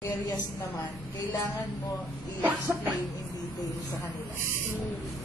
areas naman, kailangan mo i-explain in detail sa kanila.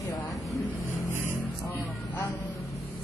Di ba? Oh, ang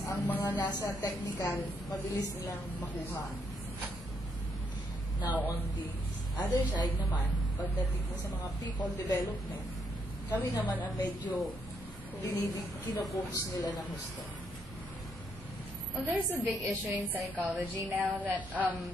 ang mga nasa technical, mabilis nilang makuha. Now, on the other side naman, pagdating mo sa mga people development, kami naman ang medyo binibig, kinukups nila ng gusto. Well, there's a big issue in psychology now that um,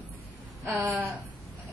uh,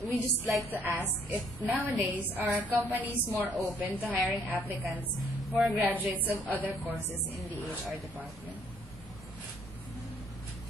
we just like to ask if nowadays are companies more open to hiring applicants for graduates of other courses in the HR department?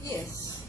Yes.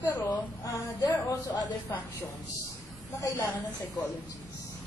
Pero, ah, there are also other functions na kailangan ng psychologists.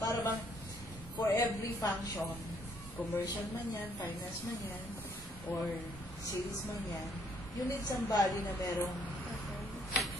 Para bang, for every function, commercial man yan, finance man yan, or sales man yan, you need somebody na merong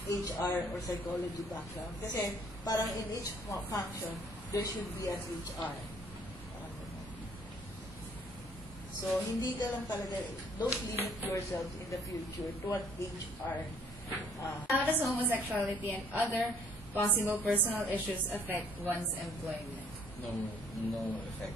HR or psychology background. Kasi parang in each function, there should be an HR. So, hindi ka lang talaga, don't limit yourself in the future to what HR. Uh, How does homosexuality and other possible personal issues affect one's employment? No, no effect.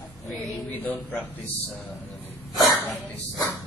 at We we don't practice uh, practice uh,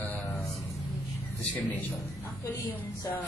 uh, discrimination. Actually, yung sa,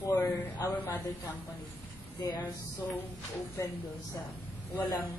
for our mother company, they are so open doon sa walang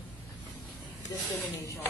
discrimination.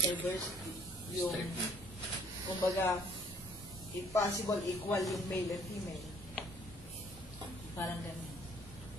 Diversity. Yung, kumbaga, if possible, equal yung male and female. Parang ganun.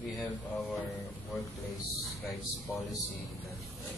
We have our workplace rights policy that uh,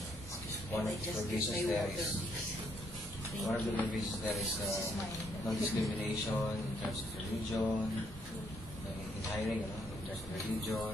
one of the provisions there is. One of the provisions there is uh, non-discrimination in terms of religion, in hiring, ano, in terms of religion,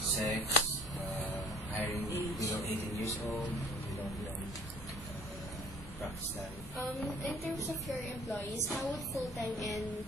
sex, uh, hiring Age. below 18 years old. We don't, we don't uh, practice that. Um, in terms of your employees, how would full-time and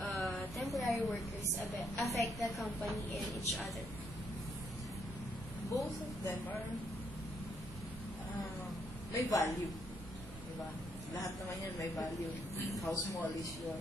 uh, temporary workers affect the company and each other? both of them are uh, may value. Diba? Lahat naman yan may value. How small is your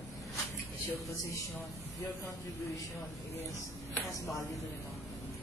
is your position, your contribution is has value to the company.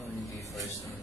Only the first on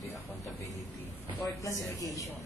the accountability. Or classification.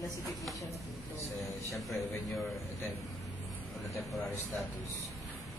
Classification of employees. syempre, when you're on a temporary status,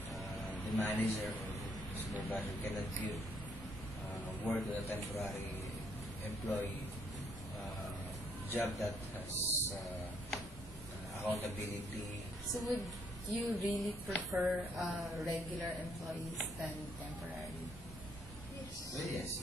uh, the manager or the supervisor cannot give uh, work to a temporary employee uh, job that has uh, accountability. So would you really prefer uh, regular employees than temporary? Well, yes.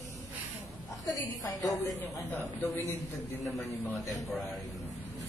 Actually, define Though we, natin yung ano. though we need din naman yung mga temporary. no?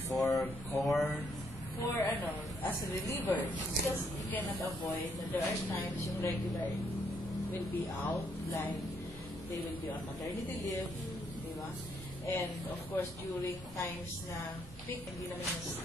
For core, For ano, as a reliever, because you cannot avoid that there are times yung regular will be out, like they will be on maternity leave, di ba? And of course, during times na peak, hindi naman mas,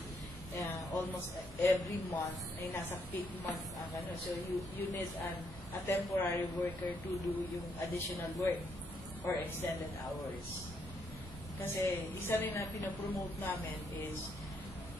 uh, almost every month ay nasa peak month ang ano. So you, you need an, a temporary worker to do yung additional work or extended hours. Kasi isa rin na pinopromote namin is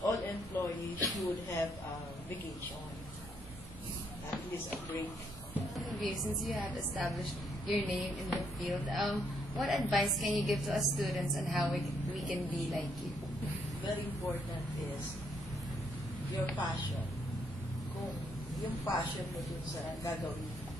all employees should have a vacation. At least a break. Okay, since you have established your name in the field, um, what advice can you give to us students on how we, we can be like you? Very important is your passion. Kung yung passion mo dun sa gagawin mo.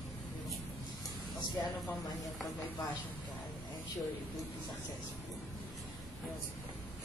Maski ano pa man yan, pag may passion ka, I'm sure it will be successful. Yun.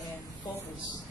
And focus.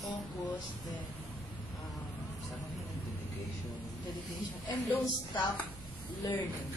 Focus, then um, dedication. dedication. And don't stop learning.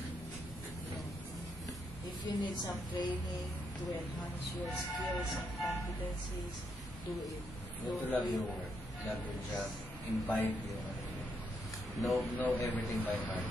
If you need some training to enhance your skills and competencies, do it. Don't love wait. your work, love your job, imbibe ano, know, know everything by heart.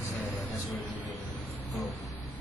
Kasi that's where you will grow.